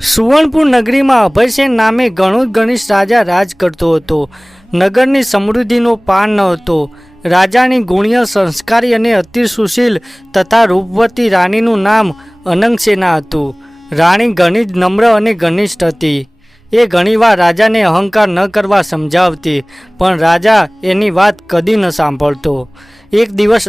સુવર્ણપુર નગરીમાં અભયસેન નામે ગણોત ગણેશ રાજા રાજ કરતો હતો. નગરની સમૃદ્ધિનો પાર ન હતો. રાજાની ગુણ્ય, સંસ્કારી અને અતિ સુશીલ તથા રૂપવતી રાણીનું નામ અનંગસેના હતું. રાણી ઘણી જ નમ્ર અને ઘનિષ્ઠ હતી. એ ઘણીવાર રાજાને અહંકાર ન કરવા સમજાવતી, પણ રાજા એની વાત કદી ન સાંભળતો. એક દિવસ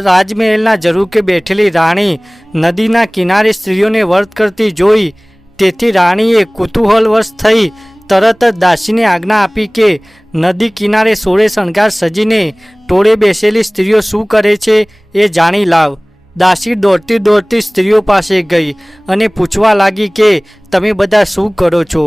રાજમહેલના જરૂકે બેઠેલી રાણી નદીના કિનારે સ્ત્રીઓને વર્ત કરતી જોઈ તેથી રાણીએ કુતૂહલવશ થઈ તરત જ દાસીને આજ્ઞા આપી કે નદી કિનારે સોળે શણગાર સજીને ટોળે બેસેલી સ્ત્રીઓ શું કરે છે એ જાણી લાવ. દાસી દોડતી દોડતી સ્ત્રીઓ પાસે ગઈ અને પૂછવા લાગી કે તમે બધા શું કરો છો?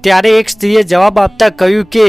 ત્યારે એક સ્ત્રીએ જવાબ આપતા કહ્યું કે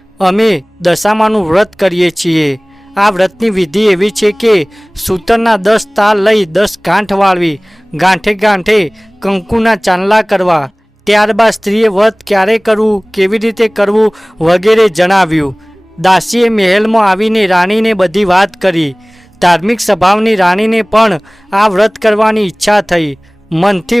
અમે દશામાનું વ્રત કરીએ છીએ. આ વ્રતની વિધિ એવી છે કે સૂતરના દસ તાર લઈ દસ ગાંઠ વાળવી. ગાંઠે ગાંઠે કંકુના ચાંદલા કરવા. ત્યારબાદ સ્ત્રીએ વ્રત ક્યારે કરવું, કેવી રીતે કરવું વગેરે જણાવ્યું. દાસીએ મહેલમાં આવીને રાણીને બધી વાત કરી. ધાર્મિક સ્વભાવની રાણીને પણ આ વ્રત કરવાની ઈચ્છા થઈ. મનથી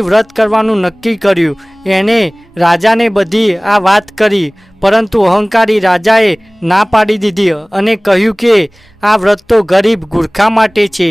વ્રત કરવાનું નક્કી કર્યું. એણે રાજાને બધી આ વાત કરી, પરંતુ અહંકારી રાજાએ ના પાડી દીધી અને કહ્યું કે આ વ્રત તો ગરીબ ગુરખા માટે છે.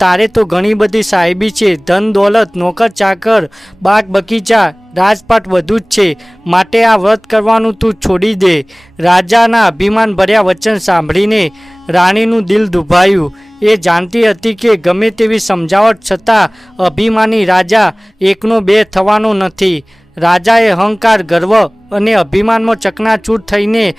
તારે તો ઘણી બધી સાહેબી છે. ધન, દોલત, નોકર, ચાકર, બાગ, બગીચા, રાજપાટ બધું જ છે. માટે આ વ્રત કરવાનું તું છોડી દે. રાજાના અભિમાન ભર્યા વચન સાંભળીને રાણીનું દિલ દુભાયું. એ જાણતી હતી કે ગમે તેવી સમજાવટ છતાં અભિમાની રાજા એકનો બે થવાનો નથી. રાજાએ અહંકાર, ગર્વ અને અભિમાનમાં ચકનાચૂર થઈને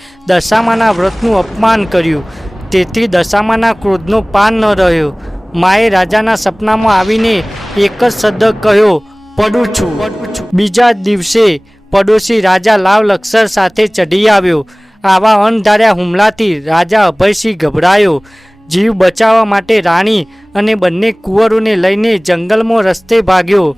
દશામાના વ્રતનું અપમાન કર્યું. તેથી દશામાના ક્રોધનો પાન ન રહ્યો. માએ રાજાના સપનામાં આવીને એક જ શબ્દ કહ્યો, પડું છું. બીજા દિવસે પડોશી રાજા લાવ લક્ષર સાથે ચઢી આવ્યો. આવા અણધાર્યા હુમલાથી રાજા અભયસિંહ ગભરાયો. જીવ બચાવવા માટે રાણી અને બંને કુંવરોને લઈને જંગલમાં રસ્તે ભાગ્યો.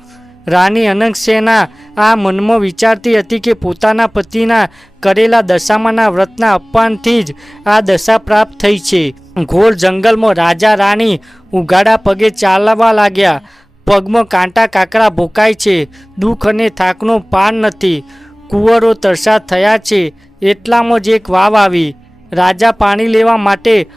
રાણી અનંગસેના આ મનમાં વિચારતી હતી કે પોતાના પતિના કરેલા દશામાના વ્રતના અપમાનથી જ આ દશા પ્રાપ્ત થઈ છે. ઘોર જંગલમાં રાજા રાણી ઉગાડા પગે ચાલવા લાગ્યા. પગમાં કાંટા કાંકરા ભોકાય છે. દુઃખ અને થાકનો પાન નથી. કુંવરો તરસા થયા છે. એટલામાં જ એક વાવ આવી. રાજા પાણી લેવા માટે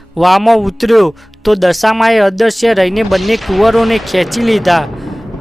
વાવમાં ઉતર્યો તો દશામાએ અદૃશ્ય રહીને બંને કુંવરોને ખેંચી લીધા.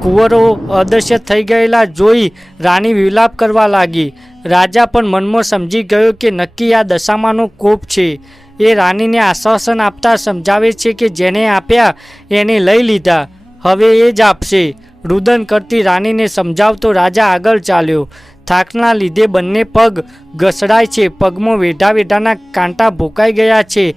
કુંવરો અદૃશ્ય થઈ ગયેલા જોઈ રાણી વિલાપ કરવા લાગી. રાજા પણ મનમાં સમજી ગયો કે નક્કી આ દશામાનો કોપ છે. એ રાણીને આશ્વાસન આપતા સમજાવે છે કે જેને આપ્યા એને લઈ લીધા. હવે એ જ આપશે. રુદન કરતી રાણીને સમજાવતો રાજા આગળ ચાલ્યો. થાકના લીધે બંને પગ ઘસડાય છે. પગમાં વેઢા વેઢાના કાંટા ભોકાઈ ગયા છે.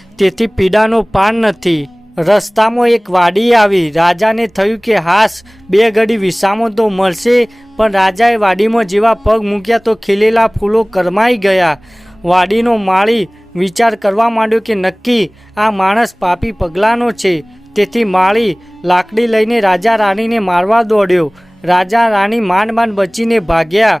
તેથી પીડાનો પાન નથી. રસ્તામાં એક વાડી આવી. રાજાને થયું કે હાસ, બે ઘડી વિસામો તો મળશે, પણ રાજાએ વાડીમાં જેવા પગ મૂક્યા તો ખીલેલા ફૂલો કરમાઈ ગયા. વાડીનો માળી વિચાર કરવા માંડ્યો કે નક્કી આ માણસ પાપી પગલાંનો છે. તેથી માળી લાકડી લઈને રાજા રાણીને મારવા દોડ્યો. રાજા રાણી માંડ માંડ બચીને ભાગ્યા.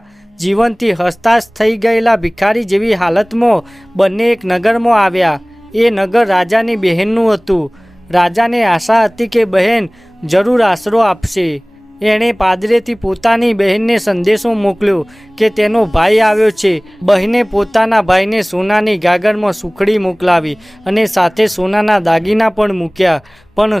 જીવનથી હસ્તાશ થઈ ગયેલા ભિખારી જેવી હાલતમાં બંને એક નગરમાં આવ્યા. એ નગર રાજાની બહેનનું હતું. રાજાને આશા હતી કે બહેન જરૂર આશરો આપશે. એણે પાદરેથી પોતાની બહેનને સંદેશો મોકલ્યો કે તેનો ભાઈ આવ્યો છે. બહેને પોતાના ભાઈને સોનાની ગાગરમાં સુખડી મોકલાવી અને સાથે સોનાના દાગીના પણ મૂક્યા. પણ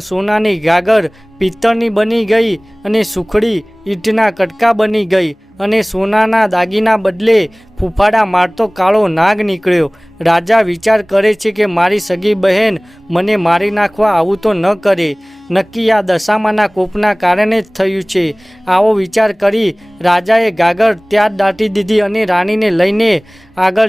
સોનાની ગાગર પિત્તળની બની ગઈ અને સુખડી ઈંટના કટકા બની ગઈ અને સોનાના દાગીના બદલે ફૂફાડા મારતો કાળો નાગ નીકળ્યો. રાજા વિચાર કરે છે કે મારી સગી બહેન મને મારી નાખવા આવું તો ન કરે. નક્કી આ દશામાના કોપના કારણે જ થયું છે. આવો વિચાર કરી રાજાએ ગાગર ત્યાં દાટી દીધી અને રાણીને લઈને આગળ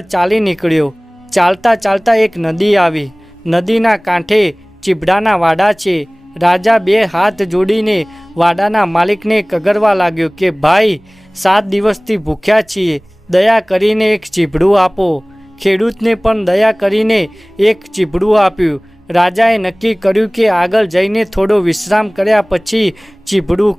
ચાલી નીકળ્યો. ચાલતા ચાલતા એક નદી આવી. નદીના કાંઠે ચીભડાના વાડા છે. રાજા બે હાથ જોડીને વાડાના માલિકને કગરવા લાગ્યો કે, ભાઈ, સાત દિવસથી ભૂખ્યા છીએ. દયા કરીને એક ચીભડું આપો. ખેડૂતને પણ દયા કરીને એક ચીભડું આપ્યું. રાજાએ નક્કી કર્યું કે આગળ જઈને થોડો વિશ્રામ કર્યા પછી ચીભડું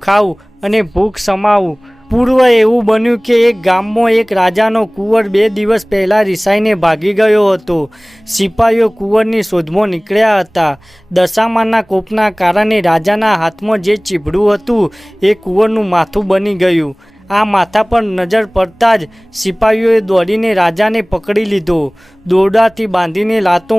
ખાવું અને ભૂખ સમાવું. પૂર્વ એવું બન્યું કે એક ગામમાં એક રાજાનો કુંવર બે દિવસ પહેલાં રિસાઈને ભાગી ગયો હતો. સિપાહીઓ કુંવરની શોધમાં નીકળ્યા હતા. દશામાના કોપના કારણે રાજાના હાથમાં જે ચીભડું હતું એ કુંવરનું માથું બની ગયું. આ માથા પર નજર પડતા જ સિપાહીઓએ દોડીને રાજાને પકડી લીધો. દોરડાથી બાંધીને લાતો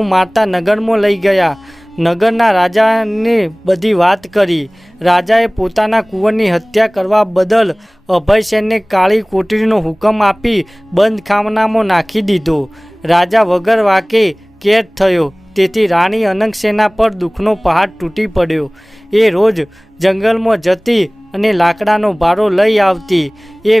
મારતા નગરમાં લઈ ગયા. નગરના રાજાને બધી વાત કરી. રાજાએ પોતાના કુંવરની હત્યા કરવા બદલ અભયસેનને કાળી કોટરીનો હુકમ આપી બંધ ખાનામાં નાખી દીધો. રાજા વગર વાકે કેદ થયો. તેથી રાણી અનંગસેના પર દુઃખનો પહાડ તૂટી પડ્યો. એ રોજ જંગલમાં જતી અને લાકડાનો ભારો લઈ આવતી. એ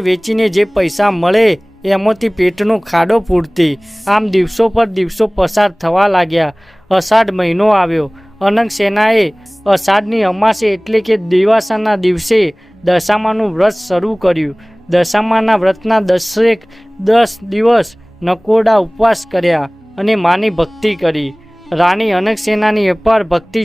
વેચીને જે પૈસા મળે, એમાંથી પેટનો ખાડો પૂરતી આમ દિવસો પર દિવસો પસાર થવા લાગ્યા. અષાઢ મહિનો આવ્યો. અનંગ સેનાએ અષાઢની અમાસે એટલે કે દિવાસાના દિવસે દશામાનું વ્રત શરૂ કર્યું. દશામાના વ્રતના દસેક દસ દિવસ નકોડા ઉપવાસ કર્યા અને માની ભક્તિ કરી. રાણી અનગસેનાની અપાર ભક્તિ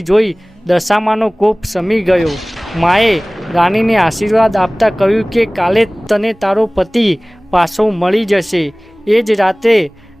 જોઈ દશામાનો કોપ સમી ગયો. માએ રાણીને આશીર્વાદ આપતા કહ્યું કે, કાલે તને તારો પતિ પાછો મળી જશે. એ જ રાત્રે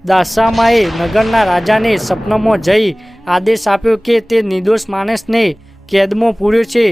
દાસામાએ નગરના રાજાને સપનામાં જઈ આદેશ આપ્યો કે તે નિર્દોષ માણસને કેદમાં પૂર્યો છે.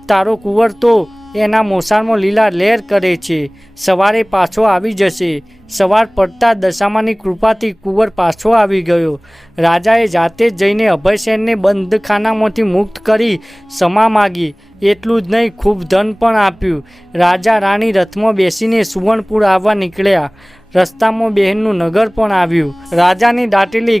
તારો કુંવર તો એના મોસાળમાં લીલા લહેર કરે છે. સવારે પાછો આવી જશે. સવાર પડતા દશામાની કૃપાથી કુંવર પાછો આવી ગયો. રાજાએ જાતે જ જઈને અભયસેનને બંધખાનામાંથી મુક્ત કરી ક્ષમા માગી. એટલું જ નહીં, ખૂબ ધન પણ આપ્યું. રાજા રાણી રથમાં બેસીને સુવર્ણપુર આવવા નીકળ્યા. રસ્તામાં બહેનનું નગર પણ આવ્યું. રાજાની દાટેલી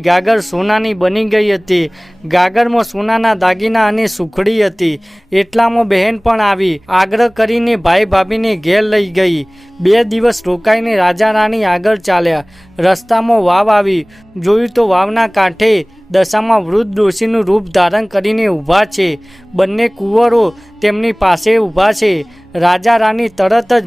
ગાગર સોનાની બની ગઈ હતી. ગાગરમાં સોનાના દાગીના અને સુખડી હતી. એટલામાં બહેન પણ આવી. આગ્રહ કરીને ભાઈ ભાભીને ઘેર લઈ ગઈ. બે દિવસ રોકાઈને રાજા રાણી આગળ ચાલ્યા. રસ્તામાં વાવ આવી. જોયું તો વાવના કાંઠે દશામાં વૃદ્ધ ડોશીનું રૂપ ધારણ કરીને ઊભા છે. બંને કુંવરો તેમની પાસે ઊભા છે. રાજા રાણી તરત જ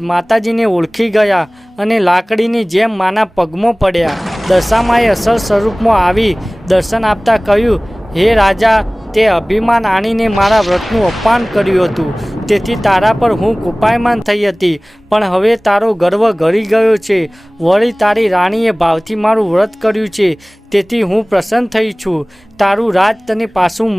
માતાજીને ઓળખી ગયા અને લાકડીની જેમ માના પગમાં પડ્યા. દશામાએ અસર સ્વરૂપમાં આવી દર્શન આપતા કહ્યું હે રાજા, તે અભિમાન આણીને મારા વ્રતનું અપમાન કર્યું હતું. તેથી તારા પર હું કૃપાયમાન થઈ હતી. પણ હવે તારો ગર્વ ઘરી ગયો છે. વળી તારી રાણીએ ભાવથી મારું વ્રત કર્યું છે. તેથી હું પ્રસન્ન થઈ છું. તારું રાજ તને પાછું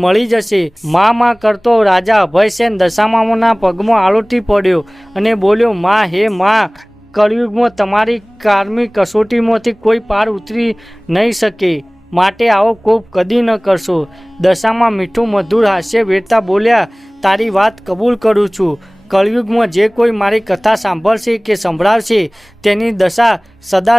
મળી જશે. મા મા કરતો રાજા અભયસેન દશામાના પગમાં આલોટી પડ્યો અને બોલ્યો, મા, હે મા, કળિયુગમાં તમારી કારમી કસોટીમાંથી કોઈ પાર ઉતરી નહીં શકે. માટે આવો કોપ કદી ન કરશો. દશામાં મીઠું મધુર હાસ્ય વેરતા બોલ્યા, તારી વાત કબૂલ કરું છું. કળયુગમાં જે કોઈ મારી કથા સાંભળશે કે સંભળાવશે, તેની દશા સદા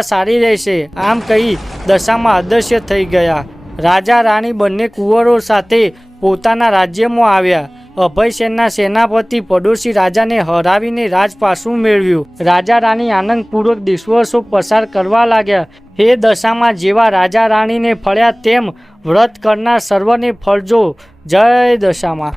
સારી રહેશે. આમ કહી દશામાં અદૃશ્ય થઈ ગયા. રાજા રાણી બંને કુંવરો સાથે પોતાના રાજ્યમાં આવ્યા. અભયસેનના સેનાપતિ પડોશી રાજાને હરાવીને રાજ પાછું મેળવ્યું. રાજા રાણી આનંદપૂર્વક દિવસો પસાર કરવા લાગ્યા. હે દશામાં જેવા રાજા રાણીને ફળ્યા તેમ વ્રત કરનાર સર્વને ફળજો. જય દશામાં.